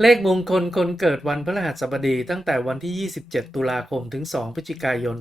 เลขมงคลคนเกิดวันพฤหัสบดีตั้งแต่วันที่ 27 ตุลาคมถึง 2 พฤศจิกายน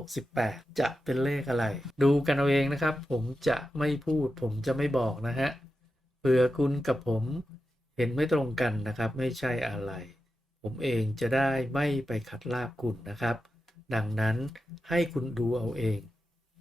2568 จะเป็นเลขอะไร ดูกันเอาเองนะครับ ผมจะไม่พูด ผมจะไม่บอกนะฮะเผื่อคุณกับผมเห็นไม่ตรงกันนะครับ ไม่ใช่อะไร ผมเองจะได้ไม่ไปขัดลาบคุณนะครับ ดังนั้นให้คุณดูเอาเอง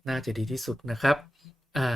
น่าจะดีที่สุดนะครับ อ่า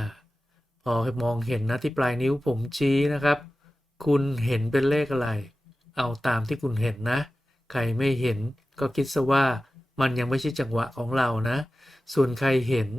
พอมองเห็นนะที่ปลายนิ้วผมชี้นะครับ คุณเห็นเป็นเลขอะไร เอาตามที่คุณเห็นนะ ใครไม่เห็นก็คิดซะว่ามันยังไม่ใช่จังหวะของเรานะ ส่วนใครเห็น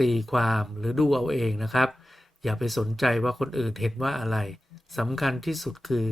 ตีความหรือดูเอาเองนะครับ อย่าไปสนใจว่าคนอื่นเห็นว่าอะไรสำคัญที่สุดคือ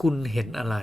คุณเห็นอะไร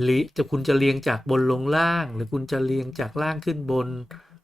หรือจะคุณจะเรียงจากบนลงล่าง หรือคุณจะเรียงจากล่างขึ้นบน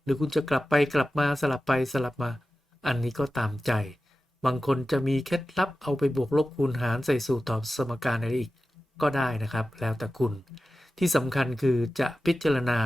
หรือคุณจะกลับไปกลับมาสลับไปสลับมา อันนี้ก็ตามใจ บางคนจะมีเคล็ดลับเอาไปบวกลบคูณหารใส่สูตรตอบสมการอะไรอีกก็ได้นะครับ แล้วแต่คุณ ที่สำคัญคือจะพิจารณา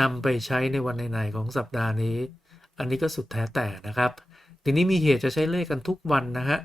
นำไปใช้ในวันไหนๆของสัปดาห์นี้ อันนี้ก็สุดแท้แต่นะครับ ทีนี้มีเหตุจะใช้เลขกันทุกวันนะฮะ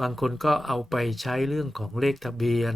บางคนก็เอาไปใช้เรื่องของเลขทะเบียน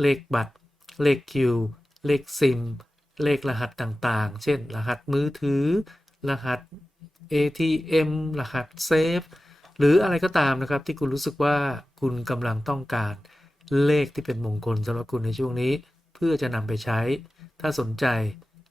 เลขบัตร เลขคิว เลขซิม เลขรหัสต่างๆ เช่น รหัสมือถือ รหัส ATM รหัสเซฟ หรืออะไรก็ตามนะครับที่คุณรู้สึกว่าคุณกำลังต้องการเลขที่เป็นมงคลสำหรับคุณในช่วงนี้ เพื่อจะนำไปใช้ ถ้าสนใจ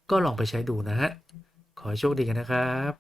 ก็ลองไปใช้ดูนะฮะ ขอโชคดีกันนะครับ